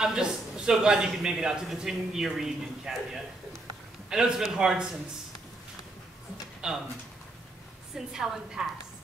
I'm just so glad you could make it out to the 10 year reunion, Kathy. I know it's been hard since, um, Since Helen passed.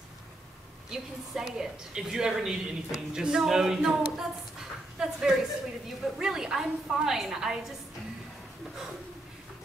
You can say it. if you ever need anything, just no, know you no, can. that's that's very sweet of you, but really, I'm fine. I just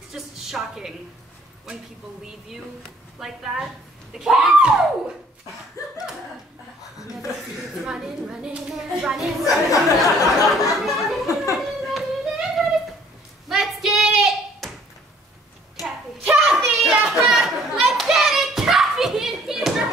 it's just shocking when people leave you like that. The cancer. Running, running, and running, running, Let's get it! Kathy. Kathy! Let's get it! Kathy in here!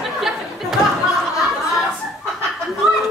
what?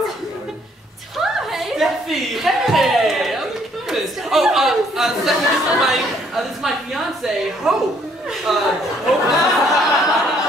Ty? Steffi, hey, how's it going? Oh, uh, this is my, uh, this is my fiance, Hope. Uh, Hope.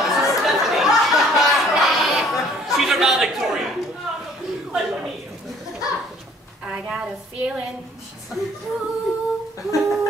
this is Stephanie. She's our valedictorian. Pleasure to meet you. I got a feeling. Ooh, ooh,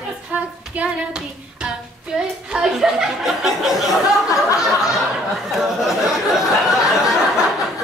this hug's gonna be a good hug.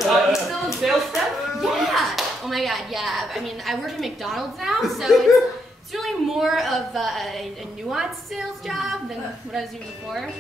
Uh, you still in sales, Steph? yeah. Oh my god, yeah. I mean, I work at McDonald's now, so it's, it's really more of a, a, nuanced sales job than what I was doing before.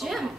Jim.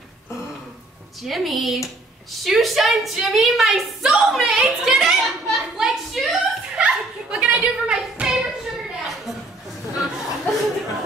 Jimmy. Shoe shine Jimmy, my soulmate! Get it? Like shoes? what can I do for my favorite sugar daddy?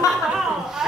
Wow. I,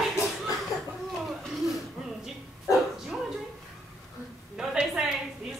Mm, do, you, do you want a drink? You know what they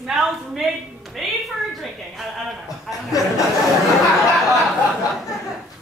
say? These mouths were made made for drinking. I, I don't know. I don't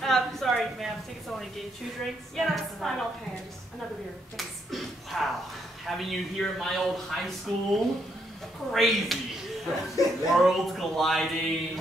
know. uh, sorry, ma'am. Tickets only gave two drinks. Yeah, that's fine. I'll pay. Just another beer. Thanks. Wow, having you here at my old high school, crazy. Worlds colliding.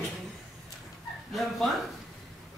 You having fun?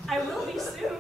I will be soon.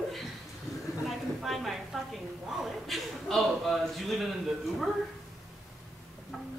When I can find my fucking wallet. Oh, uh, did you leave it in the Uber?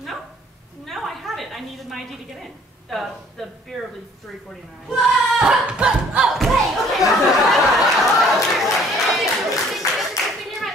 No, no, I had it. I needed my ID to get in. Uh, the beer will be three forty nine. Oh, okay, okay.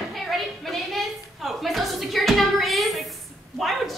Okay, ready? My name is. Oh, My social security number is. six. Why would you?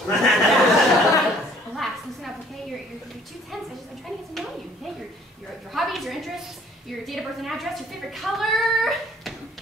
Relax, listen up, okay? You're, you're, you're too tense. I just, I'm trying to get to know you, okay? Your, your, your hobbies, your interests, your date of birth and address, your favorite color.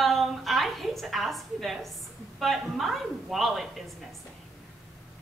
Steffi, um, I hate to ask you this, but my wallet is missing.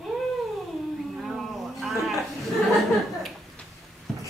Mm. No, I,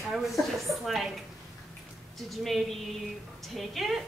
I was just like, did you maybe take it?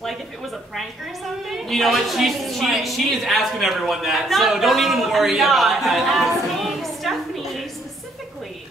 Like if it was a prank or something? You know what? Like, She's she she is asking everyone that, I'm not- so don't no, even worry I'm not. about that. I'm asking Stephanie specifically.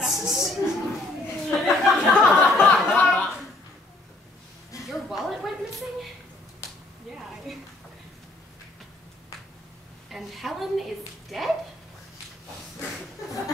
Stephanie? Your wallet went missing? Yeah. I- And Helen is dead?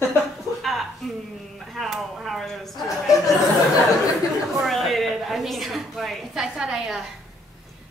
Uh, mm, how how are those two events correlated? I mean, I, th- I thought I, uh,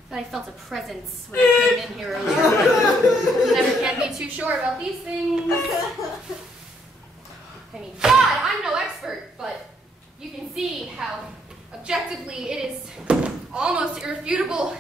thought I felt a presence when I came in here earlier. you never can be too sure about these things. I mean, God, I'm no expert, but you can see how objectively it is almost irrefutable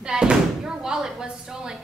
that your wallet was stolen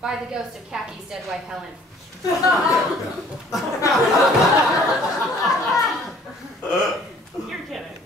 by the ghost of Kathy's dead wife, Helen. you're kidding.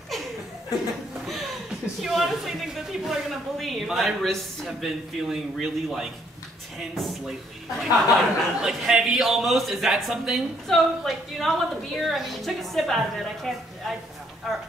you honestly think that people are gonna believe? My that- wrists have been feeling really like tense lately, like, like, like heavy almost. Is that something? So, like, do you not want the beer? I mean, you took a sip out of it. I can't. I. Or,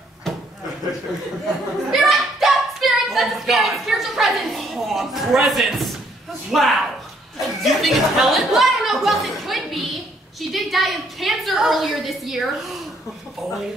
Spirit! That spirit! That's a oh spirit! God. Spiritual presence! Oh, presents! Wow. Do you think it's Helen? Well, I don't know who else it could be. She did die of cancer earlier this year. Oh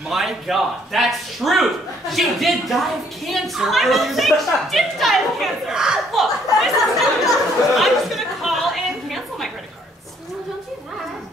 my God, that's true. She did die of cancer I don't think she did die of cancer. Look, this is. I'm just gonna call and cancel my credit cards. Oh, don't do that.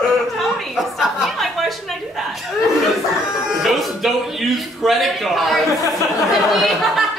Tell me, Stephanie, like, why shouldn't I do that? Ghosts don't use credit cards.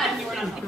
And you were not.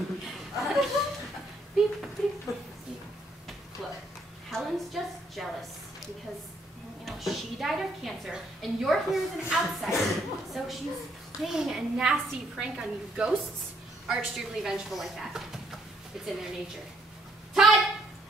Beep, beep, beep. Look, Helen's just jealous because, you know, she died of cancer, and you're here as an outsider. So she's playing a nasty prank on you. Ghosts are extremely vengeful like that. It's in their nature. Todd!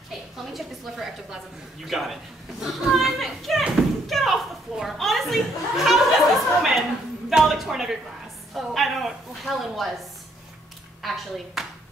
Hey, let me check this floor for ectoplasm. You got it. Hon, get, get off the floor. Honestly, how was this woman valedictorian of your class? Oh. I don't. Well, Helen was, actually.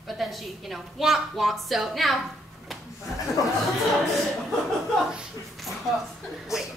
But then she, you know, want, want. So now, Wait.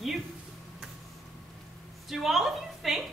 You. Do all of you think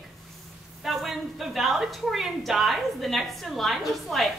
that when the valedictorian dies, the next in line just like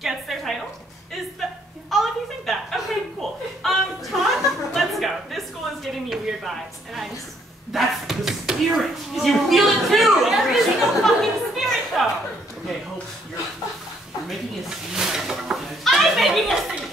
gets their title? Is that all of you think that? Okay, cool. Um, Todd, let's go. This school is giving me weird vibes, and I just. That's the spirit. You feel it too. There is no fucking spirit though. Okay, Hope, you're you're making a scene. right now. I'm making a scene.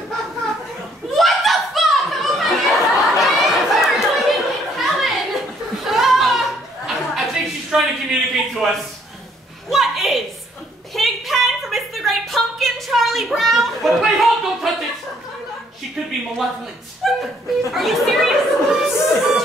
what the fuck? Oh my god! It's Helen! Ah! I, I think she's trying to communicate to us. What is? Pigpen from It's the Great Pumpkin, Charlie Brown? But wait, Hope, don't touch it. She could be malevolent. Are you serious?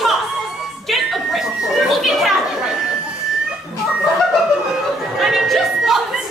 Todd, get a grip. Look at Kathy right now. I mean, just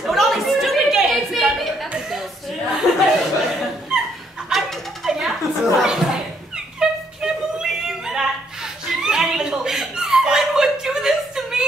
look at all these stupid games. Baby, that- baby. That's a ghost. I, I, I can't, can't believe that. She can't even believe Helen would do this to me.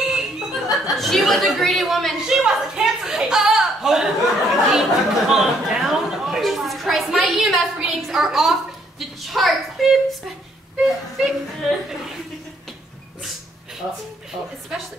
She was a greedy woman. She was a cancer patient. Hope, you need to calm down. Jesus Christ, my EMF readings are off the charts. Beep, spe- beep, beep. Oh, oh. Especially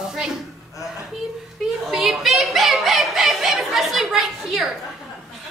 oh. right. Uh, beep, beep, beep, beep, beep, beep, beep, beep, especially right here.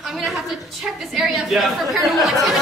I'm gonna have to check this area for- Yeah. for paranormal activity.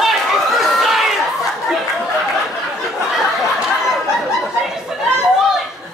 What? It's for science.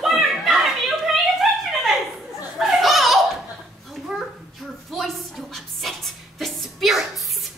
Why are none of you paying attention to this? Oh! Lower your voice, you'll upset the spirits.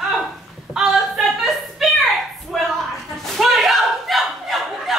Oh, I'll upset the spirits, will I? Wait, Hope. No, no, no,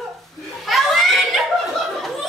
no. Helen!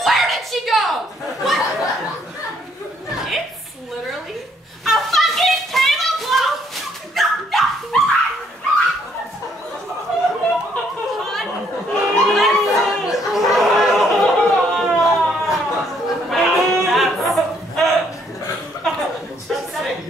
Where did she go? What? It's literally a fucking tablecloth. No, no,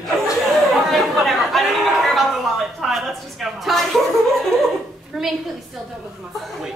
Whatever. I don't even care about the wallet. Todd, let's just go home. Todd, remain completely still. Don't move the muscle. Wait.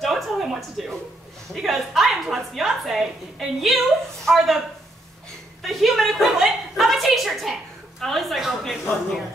Don't tell him what to do. Because I am Todd's fiance, and you are the the human equivalent of a t-shirt tag. At least I go pay for here.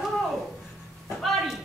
Oh, buddy,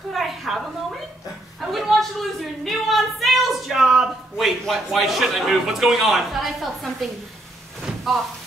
could I have a moment? I wouldn't want you to lose your new on sales job. Wait, why, why shouldn't I move? What's going on? I thought I felt something off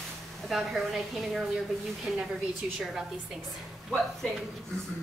about her when I came in earlier, but you can never be too sure about these things. What thing?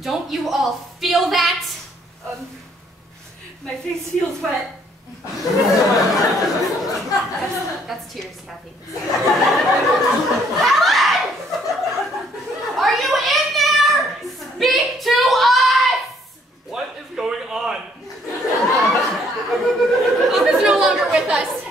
Don't you all feel that? Um, my face feels wet. That's tears, Kathy. Helen! Are you in there? Speak to us! What is going on? Hope is no longer with us.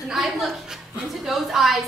And I look into those eyes.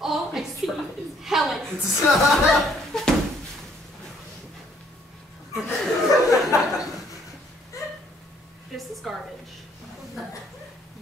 All I see is Helen. This is garbage.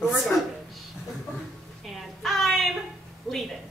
You're garbage. And I'm leaving.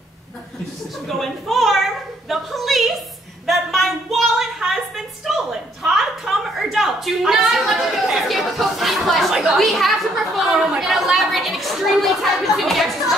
To go inform the police that my wallet has been stolen. Todd, come or don't. Do not let the ghost escape with Hope's name flesh. Oh. We have to perform oh an elaborate and extremely time-consuming exercise.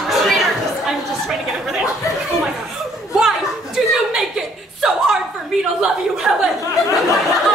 I'm just trying to get over there. Oh my god. Why do you make it so hard for me to love you, Helen?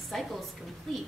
cycle's complete.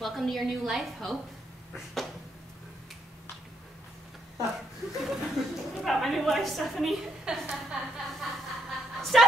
Welcome to your new life, Hope. What about my new life, Stephanie? 小的